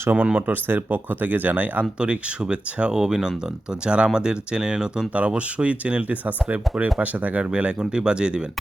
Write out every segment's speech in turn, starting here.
সুমন মোটরসের পক্ষ থেকে জানাই আন্তরিক শুভেচ্ছা ও অভিনন্দন। তো যারা আমাদের চ্যানেলে নতুন, তারা অবশ্যই চ্যানেলটি সাবস্ক্রাইব করে পাশে থাকার বেল আইকনটি বাজিয়ে দিবেন।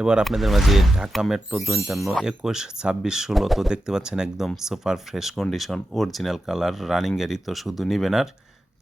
এবার আপনাদের মাঝে ঢাকা মেট্রো দৈন্তান্ন একুশ, ছাব্বিশ, ষোলো, তো দেখতে পাচ্ছেন একদম super fresh condition, original colour, running গাড়ি তো শুধু নেবেন আর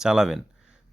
চালাবেন।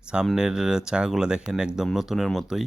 সামনের চাকাগুলো দেখেন একদম নতুনের মতোই।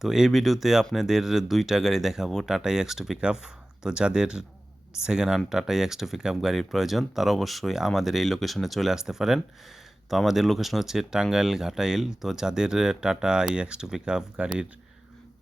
তো এই ভিডিওতে আপনাদের দুইটা গাড়ি দেখাবো, টাটা এক্সট্রা পিক তো যাদের second hand Tata extra pick up গাড়ির প্রয়োজন, তারা অবশ্যই আমাদের এই লোকেশনে চলে আসতে পারেন। তো আমাদের লোকেশন হচ্ছে টাঙ্গাইল ঘাটাইল তো যাদের টাটা এই এক্সট্রা পিক আপ গাড়ির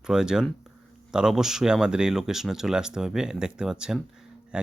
প্রয়োজন, তারা অবশ্যই আমাদের এই লোকেশনে চলে আসতে হবে। দেখতে পাচ্ছেন,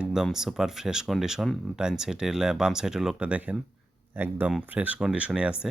একদম সুপার ফ্রেশ কন্ডিশন ডাইন সাইডের বাম সাইডের লোকটা দেখেন, একদম ফ্রেশ কন্ডিশনে আছে।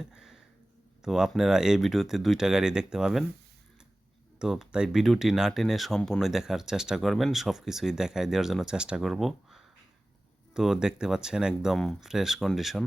তো আপনারা এই ভিডিওতে দুইটা গাড়ি দেখতে পাবেন। তো তাই ভিডিওটি না টেনে সম্পূর্ণ দেখার চেষ্টা করবেন সব কিছুই দেখায় দেওয়ার জন্য চেষ্টা করব। তো দেখতে পাচ্ছেন একদম ফ্রেশ কন্ডিশন।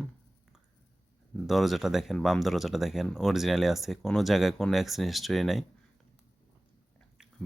দরজাটা দেখেন, বাম দরজাটা দেখেন, অরিজিনালি আছে, কোনো জায়গায় কোনো অ্যাক্সিডেন্ট হিস্টরি নাই।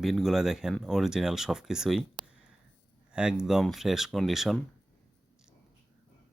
বিটগুলো দেখেন, অরিজিনাল সব কিছুই একদম ফ্রেশ কন্ডিশন।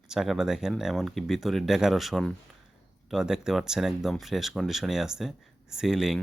চাকাটা দেখেন, এমনকি ভিতরের ডেকারেশনটা দেখতে পাচ্ছেন, একদম ফ্রেশ কন্ডিশনই আছে। সিলিং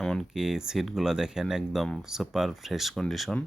এমনকি সিটগুলো দেখেন একদম সুপার ফ্রেশ কন্ডিশন।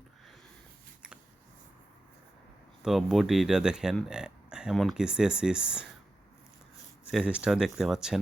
তো বডিটা দেখেন, এমনকি সেসিস, সেসিসটাও দেখতে পাচ্ছেন।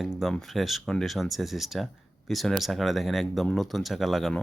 একদম ফ্রেশ কন্ডিশন সেসিসটা। পিছনের চাকাটা দেখেন একদম নতুন চাকা লাগানো।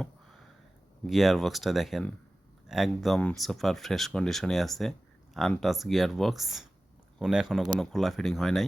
গিয়ার বক্সটা দেখেন, একদম সুপার ফ্রেশ কন্ডিশনে আছে। আনটাচ গিয়ার বক্স কোনো এখনও কোনো খোলা ফিটিং হয় নাই।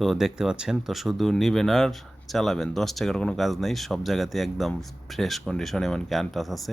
তো দেখতে পাচ্ছেন, তো শুধু নিবেন আর চালাবেন। দশ টাকার কোনো কাজ নেই, সব জায়গাতে একদম ফ্রেশ কন্ডিশন এমনকি আনটাচ আছে।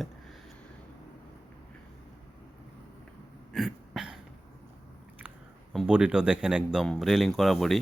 বডিটাও দেখেন একদম রেলিং করা বডি।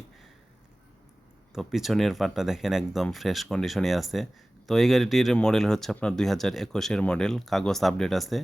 তো পিছনের পার্টটা দেখেন একদম ফ্রেশ কন্ডিশনে আছে। তো এই গাড়িটির মডেল হচ্ছে আপনার দুই হাজার একুশের মডেল কাগজ আপডেট আছে।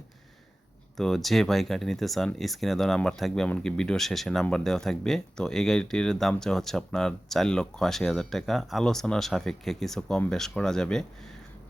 তো যে ভাই গাড়ি নিতে চান, স্ক্রিনে দেওয়া নাম্বার থাকবে, এমনকি ভিডিওর শেষে নাম্বার দেওয়া থাকবে। তো এই গাড়িটির দাম দামটা হচ্ছে আপনার চার লক্ষ আশি হাজার টাকা। আলোচনার সাপেক্ষে কিছু কম বেশ করা যাবে।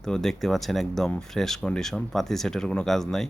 তো দেখতে পাচ্ছেন একদম ফ্রেশ কন্ডিশন পাতি সেটের কোনো কাজ নাই।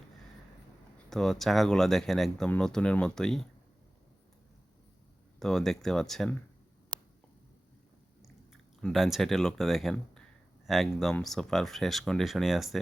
তো চাকাগুলো দেখেন একদম নতুনের মতোই। তো দেখতে পাচ্ছেন, ডান সাইডের লোকটা দেখেন, একদম সুপার ফ্রেশ কন্ডিশনই আছে।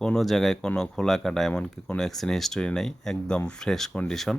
কোনো জায়গায় কোনো খোলা কাটা এমনকি কোনো অ্যাক্সিডেন্ট হিস্টোরি নেই, একদম ফ্রেশ কন্ডিশন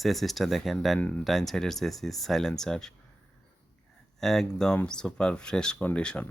সেসিসটা দেখেন ডাইন ডাইন সাইডের সেসিস সাইলেন্সার একদম সুপার ফ্রেশ কন্ডিশন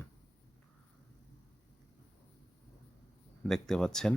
দেখতে পাচ্ছেন?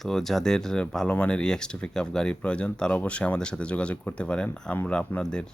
তো যাদের ভালো মানের ইএক্সটি পিক আপ গাড়ির প্রয়োজন, তারা অবশ্যই আমাদের সাথে যোগাযোগ করতে পারেন। আমরা আপনাদের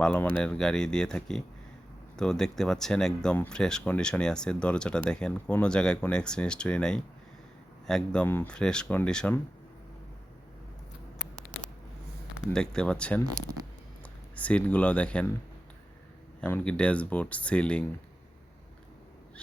ভালো মানের গাড়ি দিয়ে থাকি। তো দেখতে পাচ্ছেন একদম ফ্রেশ কন্ডিশনে আছে। দরজাটা দেখেন, কোনো জায়গায় কোনো অ্যাক্সিডেন্ট হিস্টরি নাই। একদম ফ্রেশ কন্ডিশন দেখতে পাচ্ছেন সিটগুলোও দেখেন, এমনকি ড্যাশবোর্ড সিলিং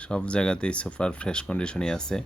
সব জায়গাতেই সুপার ফ্রেশ কন্ডিশনই আছে।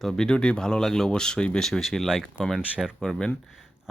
তো ভিডিওটি ভালো লাগলে অবশ্যই বেশি বেশি লাইক কমেন্ট শেয়ার করবেন।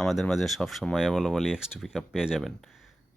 আমাদের মাঝে সবসময় অ্যাভেলেবল এক্সট্রা পিক পেয়ে যাবেন।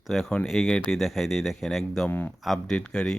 তো এখন এই গাড়িটি দেখাই দিই, দেখেন একদম আপডেট গাড়ি,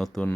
নতুন,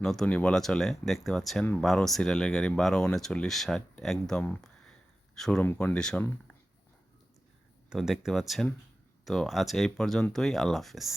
নতুনই বলা চলে। দেখতে পাচ্ছেন, বারো সিরিয়ালের গাড়ি, বারো উনচল্লিশ ষাট, একদম শোরুম কন্ডিশন তো দেখতে পাচ্ছেন, তো আজ এই পর্যন্তই, আল্লাহ হাফেজ।